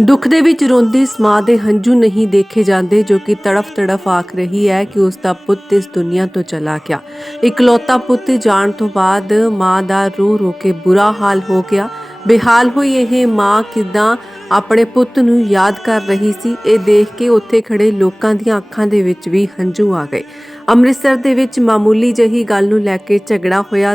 ਦੁੱਖ ਦੇ ਵਿੱਚ ਰੋਂਦੀ ਇਸ ਮਾਂ ਦੇ ਹੰਝੂ ਨਹੀਂ ਦੇਖੇ ਜਾਂਦੇ ਜੋ ਕਿ ਤੜਫ ਤੜਫ ਆਖ ਰਹੀ ਹੈ ਕਿ ਉਸ ਦਾ ਪੁੱਤ ਇਸ ਦੁਨੀਆ ਤੋਂ ਚਲਾ ਗਿਆ। ਇਕਲੌਤਾ ਪੁੱਤ ਜਾਣ ਤੋਂ ਬਾਅਦ ਮਾਂ ਦਾ ਰੋ ਰੋ ਕੇ ਬੁਰਾ ਹਾਲ ਹੋ ਗਿਆ। ਬੇਹਾਲ ਹੋਈ ਇਹ ਮਾਂ ਕਿਦਾਂ ਆਪਣੇ ਪੁੱਤ ਨੂੰ ਯਾਦ ਕਰ ਰਹੀ ਸੀ ਇਹ ਦੇਖ ਕੇ ਉੱਥੇ ਖੜੇ ਲੋਕਾਂ ਦੀਆਂ ਅੱਖਾਂ ਦੇ ਵਿੱਚ ਵੀ ਹੰਝੂ ਆ ਗਏ। ਅੰਮ੍ਰਿਤਸਰ ਦੇ ਵਿੱਚ ਮਾਮੂਲੀ ਜਹੀ ਗੱਲ ਨੂੰ ਲੈ ਕੇ ਝਗੜਾ ਹੋਇਆ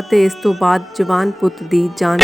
ਤੇ ਇਸ ਤੋਂ ਬਾਅਦ ਜਵਾਨ ਪੁੱਤ ਦੀ ਜਾਨ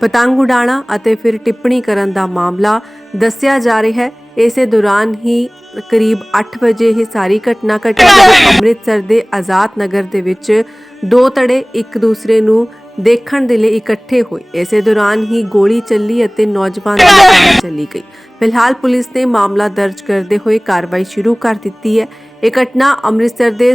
ਪਤੰਗ ਉਡਾਣਾ ਅਤੇ ਫਿਰ ਟਿੱਪਣੀ ਕਰਨ ਦਾ ਮਾਮਲਾ ਦੱਸਿਆ ਜਾ ਰਿਹਾ ਹੈ। ਇਸੇ ਦੌਰਾਨ ਹੀ ਕਰੀਬ 8 ਵਜੇ ਇਹ ਸਾਰੀ ਘਟਨਾ ਘਟੀ ਜਦੋਂ ਅੰਮ੍ਰਿਤਸਰ ਦੇ ਆਜ਼ਾਦ ਨਗਰ ਦੇ ਵਿੱਚ ਦੋ ਧੜੇ ਇੱਕ ਦੂਸਰੇ ਨੂੰ ਦੇਖਣ ਦੇ ਲਈ ਇਕੱਠੇ ਹੋਏ। ਇਸੇ ਦੌਰਾਨ ਹੀ ਗੋਲੀ ਚੱਲੀ ਅਤੇ ਨੌਜਵਾਨ ਦੀ ਜਾਨ ਚਲੀ ਗਈ। ਫਿਲਹਾਲ ਪੁਲਿਸ ਨੇ ਮਾਮਲਾ ਦਰਜ ਕਰਦੇ ਹੋਏ ਕਾਰਵਾਈ ਸ਼ੁਰੂ ਕਰ ਦਿੱਤੀ ਹੈ। ਇਹ ਘਟਨਾ ਅੰਮ੍ਰਿਤਸਰ ਦੇ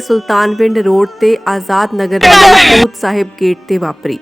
ਸੁਲਤਾਨਵਿੰਡ ਰੋਡ ਤੇ ਆਜ਼ਾਦ ਨਗਰ ਦੇ ਮਸੂਦ ਸਾਹਿਬ ਗੇਟ ਤੇ ਵਾਪਰੀ।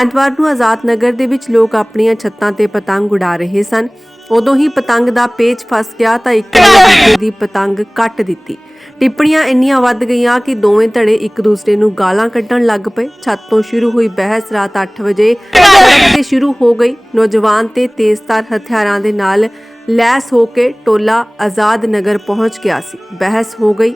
ਐਤਵਾਰ ਨੂੰ ਆਜ਼ਾਦ ਨਗਰ ਦੇ ਵਿੱਚ ਲੋਕ ਆਪਣੀਆਂ ਛੱਤਾਂ ਤੇ ਪਤੰਗ ਉਡਾ ਰਹੇ ਸਨ। ਉਦੋਂ ਹੀ ਪਤੰਗ ਦਾ ਪੇਚ ਫਸ ਗਿਆ ਤਾਂ ਇੱਕ ਨੇ ਦੂਜੇ ਦੀ ਪਤੰਗ ਕੱਟ ਦਿੱਤੀ। ਟਿੱਪਣੀਆਂ ਇੰਨੀਆਂ ਵੱਧ ਗਈਆਂ ਕਿ ਦੋਵੇਂ ਧੜੇ ਇੱਕ ਦੂਸਰੇ ਨੂੰ ਗਾਲਾਂ ਕੱਢਣ ਲੱਗ ਪਏ। ਛੱਤ ਤੋਂ ਸ਼ੁਰੂ ਹੋਈ ਬਹਿਸ ਰਾਤ 8 ਵਜੇ ਸੜਕ ਤੇ ਸ਼ੁਰੂ ਹੋ ਗਈ। ਨੌਜਵਾਨ ਤੇ ਤੇਜ਼ਧਾਰ ਹਥਿਆਰਾਂ ਦੇ ਨਾਲ ਲੈਸ ਹੋ ਕੇ ਟੋਲਾ ਆਜ਼ਾਦ ਨਗਰ ਪਹੁੰਚ ਗਿਆ ਸੀ। ਬਹਿਸ ਹੋ ਗਈ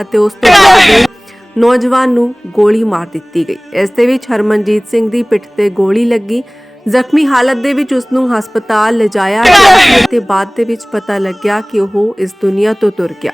ਅਤੇ ਉਸ ਤੋਂ ਬਾਅਦ ਨੌਜਵਾਨ ਨੂੰ ਗੋਲੀ ਮਾਰ ਦਿੱਤੀ ਗਈ। ਇਸ ਦੇ ਵਿੱਚ ਹਰਮਨਜੀਤ ਸਿੰਘ ਦੀ ਪਿੱਠ ਤੇ ਗੋਲੀ ਲੱਗੀ। ਜ਼ਖਮੀ ਹਾਲਤ ਦੇ ਵਿੱਚ ਉਸ ਨੂੰ ਹਸਪਤਾਲ ਲਿਜਾਇਆ ਗਿਆ ਅਤੇ ਬਾਅਦ ਦੇ ਵਿੱਚ ਪਤਾ ਲੱਗਿਆ ਕਿ ਉਹ ਇਸ ਦੁਨੀਆ ਤੋਂ ਤੁਰ ਗਿਆ।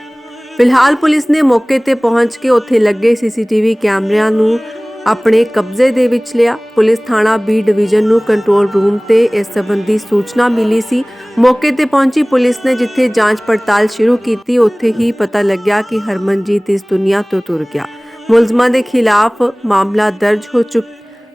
ਫਿਲਹਾਲ ਪੁਲਿਸ ਨੇ ਮੌਕੇ ਤੇ ਪਹੁੰਚ ਕੇ ਉੱਥੇ ਲੱਗੇ ਸੀਸੀਟੀਵੀ ਕੈਮਰਿਆਂ ਨੂੰ ਆਪਣੇ ਕਬਜ਼ੇ ਦੇ ਵਿੱਚ ਲਿਆ। ਪੁਲਿਸ ਥਾਣਾ ਬੀ ਡਿਵੀਜ਼ਨ ਨੂੰ ਕੰਟਰੋਲ ਰੂਮ ਤੇ ਇਸ ਸੰਬੰਧੀ ਸੂਚਨਾ ਮਿਲੀ ਸੀ। ਮੌਕੇ ਤੇ ਪਹੁੰਚੀ ਪੁਲਿਸ ਨੇ ਜਿੱਥੇ ਜਾਂਚ ਪੜਤਾਲ ਸ਼ੁਰੂ ਕੀਤੀ ਉੱਥੇ ਹੀ ਪਤਾ ਲੱਗਿਆ ਕਿ ਹਰਮਨਜੀਤ ਇਸ ਦੁਨੀਆ ਤੋਂ ਤੁਰ ਗਿਆ। ਮੁਲਜ਼ਮਾਂ ਦੇ ਖਿਲਾਫ ਮਾਮਲਾ ਦਰਜ ਹੋ ਚੁੱਕ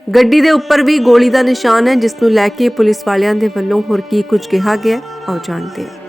ਗੱਡੀ ਦੇ ਉੱਪਰ ਵੀ ਗੋਲੀ ਦਾ ਨਿਸ਼ਾਨ ਹੈ ਜਿਸ ਨੂੰ ਲੈ ਕੇ ਪੁਲਿਸ ਵਾਲਿਆਂ ਦੇ ਵੱਲੋਂ ਹੋਰ ਕੀ ਕੁਝ ਕਿਹਾ ਗਿਆ ਆਓ ਜਾਣਦੇ ਹਾਂ।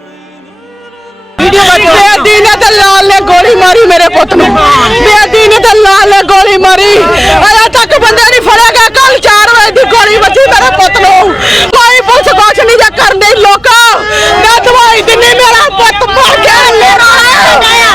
ਬੇਦੀ ਨੇ ਤੇ ਲਾਲ ਨੇ ਗੋਲੀ ਮਾਰੀ ਮੇਰੇ ਪੁੱਤ ਨੂੰ। ਬੇਦੀ ਨੇ ਤੇ ਲਾਲ ਨੇ ਗੋਲੀ ਮਾਰੀ ਅਜੇ ਤੱਕ ਬੰਦੇ ਨਹੀਂ ਫੜਿਆ ਗਿਆ ਕੱਲ 4 ਵਜੇ ਦੀ ਗੋਲੀ ਵੱਜੀ ਮੇਰੇ ਪੁੱਤ ਨੂੰ ਕੋਈ ਪੁਲਿਸ ਕੁਛ ਨਹੀਂ ਜੇ ਕਰਦੇ ਲੋਕੋ ਮੈਂ ਦਵਾਈ ਦਿੰਨੀ ਮੇਰਾ ਪੁੱਤ ਮਰ ਗਿਆ ਮੇਰਾ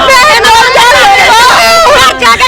ਮੈਂ ਮਰ ਗਿਆ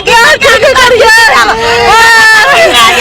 ਜਾ ਕੇ ਕੀ ਕਰੀਏ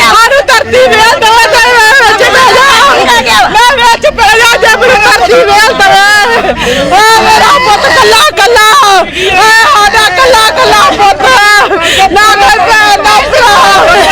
ਸਾਨੂੰ ਧਰਤੀ ਵੇਲ ਦਵਾ ਤੇ ਵਿੱਚ ਪੈ ਜਾ ਮੈਂ ਵਿੱਚ ਪੈ ਜਾ ਜੇ ਮੈਨੂੰ ਧਰਤੀ ਵੇਲ ਦਵੇ ਓ ਮੇਰਾ ਪੁੱਤ ਕੱਲਾ ਕੱਲਾ ਓ ਸਾਡਾ ਕੱਲਾ ਕੱਲਾ ਪੁੱਤ ਨਾ ਕੋਈ ਭੈਣ ਨਾ ਭਰਾ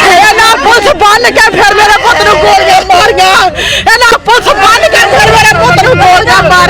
ਇਹ ਨਾ ਪੁੱਛ ਬੰਨ ਕੇ ਫਿਰ ਮੇਰੇ ਪੁੱਤ ਨੂੰ ਗੋਲੀਆਂ ਮਾਰ ਗਿਆ ਇਹ ਨਾ ਪੁੱਛ ਬੰਨ ਕੇ ਫਿਰ ਮੇਰੇ ਪੁੱਤ ਨੂੰ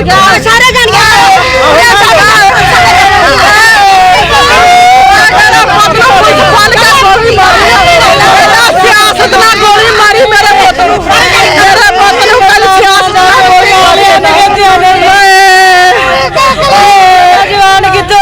ਗਿਆ ਸਾਰੇ ਜਾਣੀਆਂ ਇਹ ਸਾਡਾ ਮੇਰਾ ਪੁੱਤ ਨੂੰ ਪੁੱਛ ਬੰਨ ਕੇ ਗੋਲੀ ਮਾਰੀ ਇਹਦਾ ਸਿਆਸਤ ਨਾਲ ਗੋਲੀ ਮਾਰੀ ਮੇਰੇ ਪੁੱਤ ਨੂੰ ਮੇਰੇ ਪੁੱਤ ਨੂੰ ਕੱਲ ਸਿਆਸਤ ਨਾਲ ਗੋਲੀ ਮਾਰੀ ਓਏ ਜਵਾਨ ਕਿੱਥੇ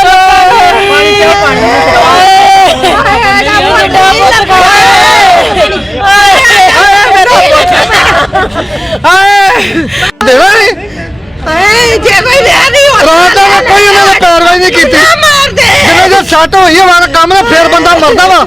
ਪਾਣੀ ਚੋ ਪਾਣੀ ਦੇਵਾ ਨਹੀਂ ਜੇ ਕੋਈ ਵਿਆਹ ਨਹੀਂ ਹੋਣਾ ਰਾਤ ਦਾ ਕੋਈ ਉਹਨਾਂ ਨੇ ਕਾਰਵਾਈ ਨਹੀਂ ਕੀਤੀ ਮਾਰ ਦੇ ਸੱਟ ਹੋਈ ਹੈ ਵਾਲਾ ਕੰਮ ਨਾ ਫੇਰ ਬੰਦਾ ਮਰਦਾ ਵਾ।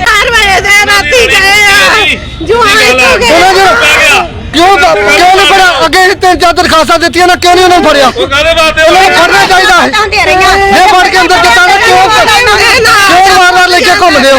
4 ਵਜੇ ਦੇ ਰਾਤੀ ਗਏ ਆ। ਜਵਾਨ ਹੋ ਗਏ? ਕਿਉਂ ਬ- ਕਿਉਂ ਨਹੀਂ ਫੜਿਆ? ਅੱਗੇ ਅਸੀਂ ਤਿੰਨ ਚਾਰ ਦਰਖਾਸਤਾਂ ਦਿੱਤੀਆਂ ਨਾ ਕਿਉਂ ਨਹੀਂ ਉਹਨਾਂ ਨੂੰ ਫੜਿਆ? ਉਹ ਕਾਹਦੇ ਵਾਸਤੇ ਉਹਨਾਂ ਨੂੰ ਫੜਨਾ ਚਾਹੀਦਾ ਹੈ। ਹੁੰਦੀਆਂ ਰਹੀਆਂ ਜੇ ਫੜ ਕੇ ਅੰਦਰ ਕੀਤਾ ਨਾ ਕਿਉਂ ਕਿਉਂ ਵਾਰ ਵਾਰ ਲੈ ਕੇ ਘੁੰਮਦੇ ਹੋ?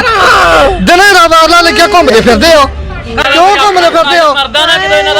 ਦਿਨੇ ਰਾਤ ਵਾਰ ਵਾਰ ਲੈ ਕੇ ਘੁੰਮਦੇ ਫਿਰਦੇ ਹੋ। ਕਿਉਂ ਘੁੰਮਦੇ ਫਿਰਦੇ ਹੋ? ਮਰਦਾ ਨਾ ਦਾ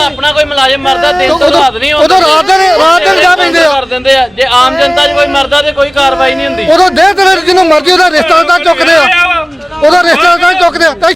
ਆਪਣਾ ਕੋਈ ਮੁਲਾਜ਼ਮ ਮਰਦਾ ਦਿਨ ਤੋਂ ਰਾਤ ਨਹੀਂ ਉਦੋਂ ਰਾਤ ਦਿਨ- ਰਾਤ ਦਿਨ ਜਾ ਪੈਂਦੇ ਆ। ਕਰ ਦਿੰਦੇ ਆ। ਜੇ ਆਮ ਜਨਤਾ 'ਚ ਕੋਈ ਮਰਦਾ ਤੇ ਕੋਈ ਕਾਰਵਾਈ ਨਹੀਂ ਹੁੰਦੀ। ਉਦੋਂ ਦੇ ਤੇ ਜਿਹਨੂੰ ਮਰਜ਼ੀ ਉਹਦਾ ਰਿਸ਼ਤੇਦਾਰ ਚੁੱਕਦੇ ਆ। ਉਹਦਾ ਰਿਸ਼ਤੇਦਾਰ ਚੁੱਕਦੇ ਆ। ਤਾਂ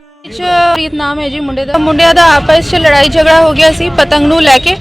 ਪ੍ਰੀਤ ਨਾਮ ਹੈ ਜੀ ਮੁੰਡੇ ਦਾ। ਮੁੰਡਿਆਂ ਦਾ ਆਪਸ ਚ ਲੜਾਈ ਝਗੜਾ ਹੋ ਗਿਆ ਸੀ ਪਤੰਗ ਨੂੰ ਲੈ ਕੇ।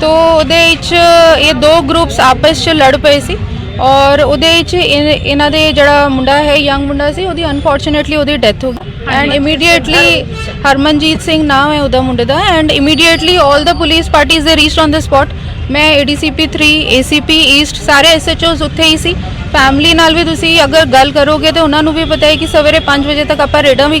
ਤੋ ਉਹਦੇ ਵਿੱਚ ਇਹ ਦੋ ਗਰੁੱਪਸ ਆਪਸ ਚ ਲੜ ਪਏ ਸੀ। ਔਰ ਉਹਦੇ ਵਿੱਚ ਇਨ- ਇਹਨਾਂ ਦੇ ਜਿਹੜਾ ਮੁੰਡਾ ਹੈ ਯੰਗ ਮੁੰਡਾ ਸੀ ਉਹਦੀ ਅਨਫੋਰਚੂਨੇਟਲੀ ਉਹਦੀ ਡੈਥ ਹੋ ਗਈ। And immediately Harmanjit Singh. ਨਾਮ ਹੈ ਉਹਦਾ ਮੁੰਡੇ ਦਾ। ਐਂਡ ਇਮੀਡੀਏਟਲੀ 올 ਦਾ ਪੁਲਿਸ ਪਾਰਟੀਜ਼ ਦੇ ਰੀਚਡ ਔਨ ਦ ਸਪੌਟ ਮੈਂ ਏਡੀਸੀਪੀ 3 ਏਸੀਪੀ ਈਸਟ ਸਾਰੇ ਐਸਐਚਓਸ ਉੱਥੇ ਹੀ ਸੀ। ਫੈਮਿਲੀ ਨਾਲ ਵੀ ਤੁਸੀਂ ਅਗਰ ਗੱਲ ਕਰੋਗੇ ਤੇ ਉਹਨਾਂ ਨੂੰ ਵੀ ਪਤਾ ਹੈ ਕਿ ਸਵੇਰੇ 5 ਵਜੇ ਤੱਕ ਆਪਾਂ ਰੇਡਾਂ ਵੀ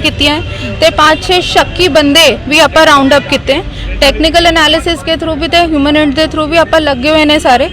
ਕੀਤੀਆਂ ਹੈ। ਤੇ 5-6 ਸ਼ੱਕੀ ਬੰਦੇ ਵੀ ਆਪਾਂ ਰਾਉਂਡ ਅਪ ਕੀਤੇ ਟੈਕਨੀਕਲ ਐਨਾਲਿਸਿਸ ਕੇ ਥਰੂ ਵੀ ਤੇ ਹਿਊਮਨ ਐਂਡ ਦੇ ਥਰੂ ਵੀ ਆਪਾਂ ਲੱਗੇ ਹੋਏ ਨੇ ਸਾਰੇ।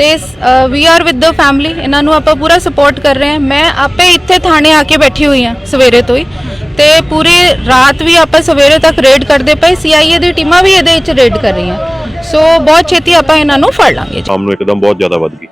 ਤੇ we are with the family ਇਹਨਾਂ ਨੂੰ ਆਪਾਂ ਪੂਰਾ ਸਪੋਰਟ ਕਰ ਰਹੇ ਹਾਂ। ਮੈਂ ਆਪੇ ਇੱਥੇ ਥਾਣੇ ਆ ਕੇ ਬੈਠੀ ਹੋਈ ਹਾਂ ਸਵੇਰੇ ਤੋਂ ਹੀ। ਤੇ ਪੂਰੀ ਰਾਤ ਵੀ ਆਪਾਂ ਸਵੇਰੇ ਤੱਕ ਰੇਡ ਕਰਦੇ ਪਏ। ਸੀਆਈਏ ਦੀ ਟੀਮਾਂ ਵੀ ਇਹਦੇ ਵਿੱਚ ਰੇਡ ਕਰ ਰਹੀਆਂ। ਸੋ ਬਹੁਤ ਛੇਤੀ ਆਪਾਂ ਇਹਨਾਂ ਨੂੰ ਫੜ ਲਾਂਗੇ ਜੀ। ਸ਼ਾਮ ਨੂੰ ਇੱਕਦਮ ਬਹੁਤ ਜ਼ਿਆਦਾ ਵੱਧ ਗਈ।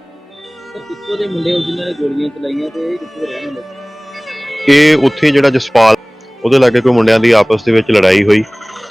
ਕਿੱਥੋਂ ਦੇ ਮੁੰਡੇ ਹੋ ਜਿਨ੍ਹਾਂ ਨੇ ਗੋਲੀਆਂ ਚਲਾਈਆਂ ਤੇ ਇਹ ਕਿੱਥੋਂ ਦੇ ਰਹਿਣ ਵਾਲੇ ਇਹ ਉੱਥੇ ਜਿਹੜਾ ਜਸਪਾਲ ਉਹਦੇ ਲਾਗੇ ਕੋਈ ਮੁੰਡਿਆਂ ਦੀ ਆਪਸ ਦੇ ਵਿੱਚ ਲੜਾਈ ਹੋਈ।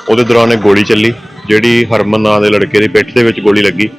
ਉਹਦੇ ਦੌਰਾਨ ਇੱਕ ਗੋਲੀ ਚੱਲੀ ਜਿਹੜੀ ਹਰਮਨ ਨਾਂ ਦੇ ਲੜਕੇ ਦੀ ਪਿੱਠ ਦੇ ਵਿੱਚ ਗੋਲੀ ਲੱਗੀ।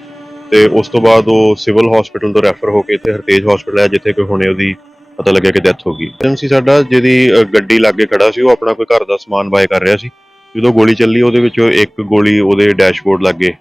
ਤੇ ਉਸ ਤੋਂ ਬਾਅਦ ਉਹ ਸਿਵਲ ਹਸਪੀਟਲ ਤੋਂ ਰੈਫਰ ਹੋ ਕੇ ਇੱਥੇ ਹਰਤੇਜ ਹਸਪੀਟਲ ਹੈ ਜਿੱਥੇ ਕੋਈ ਹੁਣੇ ਉਹਦੀ ਪਤਾ ਲੱਗਿਆ ਕਿ ਡੈਥ ਹੋ ਗਈ। ਏਜੰਸੀ ਸਾਡਾ ਜਿਹਦੀ ਅ, ਗੱਡੀ ਲਾਗੇ ਖੜਾ ਸੀ ਉਹ ਆਪਣਾ ਕੋਈ ਘਰ ਦਾ ਸਮਾਨ ਬਾਏ ਕਰ ਰਿਹਾ ਸੀ। ਜਦੋਂ ਗੋਲੀ ਚੱਲੀ ਉਹਦੇ ਵਿੱਚੋਂ ਇੱਕ ਗੋਲੀ ਉਹਦੇ ਡੈਸ਼ਬੋਰਡ ਲੱਗੇ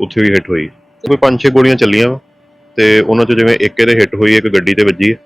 ਉੱਥੇ ਵੀ ਹਿੱਟ ਹੋਈ। ਕੋਈ ਪੰਜ ਛੇ ਗੋਲੀਆਂ ਚੱਲੀਆਂ ਵਾ ਤੇ ਉਹਨਾਂ ਚੋਂ ਜਿਵੇਂ ਇੱਕ ਇਹਦੇ ਹਿੱਟ ਹੋਈ ਇੱਕ ਗੱਡੀ ਤੇ ਵੱਜੀ। ਹੈ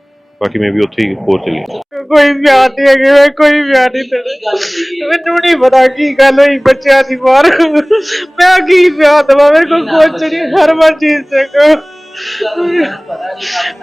ਬਾਕੀ ਮੈਂ ਵੀ ਉੱਥੇ ਹੀ ਹੋਰ ਚੱਲੀ ਕੋਈ ਵਿਆਹ ਨਹੀਂ ਹੈਗੇ ਵੇ, ਕੋਈ ਵਿਆਹ ਨਹੀਂ ਕੀ ਮੈਨੂੰ ਨਹੀਂ ਪਤਾ ਕੀ ਗੱਲ ਹੋਈ ਬੱਚਿਆਂ ਦੀ ਬਾਹਰ। ਮੈਂ ਕੀ ਵਿਆਹ ਦਵਾ ਮੇਰੇ ਕੋਲ ਕੁਛ ਨਹੀਂ ਹਰਮਨ ਚੀਜ਼ ਸਿੰਘ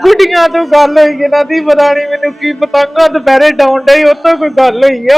ਗੁੱਡੀਆਂ ਤੋਂ ਗੱਲ ਹੋਈ ਇਹਨਾਂ ਦੀ ਪਤਾ ਨਹੀਂ ਮੈਨੂੰ ਕੀ ਪਤੰਗਾ ਦੁਪਹਿਰੇ ਡਾਉਣ ਡਈ ਉਹ ਕੋਈ ਗੱਲ ਹੋਈ ਆ।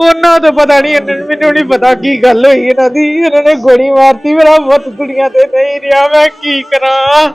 ਉਹਨਾਂ ਤੋਂ ਪਤਾ ਨਹੀਂ ਮੈਨੂੰ ਨਹੀਂ ਪਤਾ ਕੀ ਗੱਲ ਹੋਈ ਇਹਨਾਂ ਦੀ ਇਹਨਾਂ ਨੇ ਗੋਲੀ ਮਾਰਤੀ ਮੇਰਾ ਬਹੁਤ ਦੁਨੀਆ ਤੇ ਨਹੀਂ ਰਿਹਾ ਮੈਂ ਕੀ ਕਰਾਂ?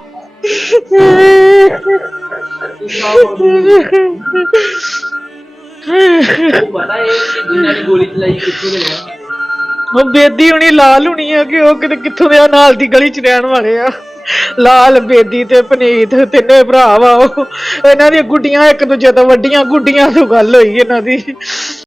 ਪਤਾ ਹੈ ਕਿ ਨੇ ਗੋਲੀ ਚਲਾਈ ਕਿੱਥੋਂ ਦੇ ਰਹਿਣ ਉਹ ਬੇਦੀ ਹੁਣੀ ਲਾਲ ਹੁਣੀ ਆ ਕਿ ਉਹ ਕਿਤੇ ਕਿੱਥੋਂ ਦੇ ਆ, ਨਾਲ ਦੀ ਗਲੀ ਚ ਰਹਿਣ ਵਾਲੇ ਆ। ਲਾਲ ਬੇਦੀ ਤੇ ਪਨੀਤ ਤਿੰਨੇ ਭਰਾ ਵਾ ਉਹ। ਇਹਨਾਂ ਦੀਆਂ ਗੁੱਡੀਆਂ ਇੱਕ ਦੂਜੇ ਤੋਂ ਵੱਡੀਆਂ ਗੁੱਡੀਆਂ ਤੋਂ ਗੱਲ ਹੋਈ ਇਹਨਾਂ ਦੀ।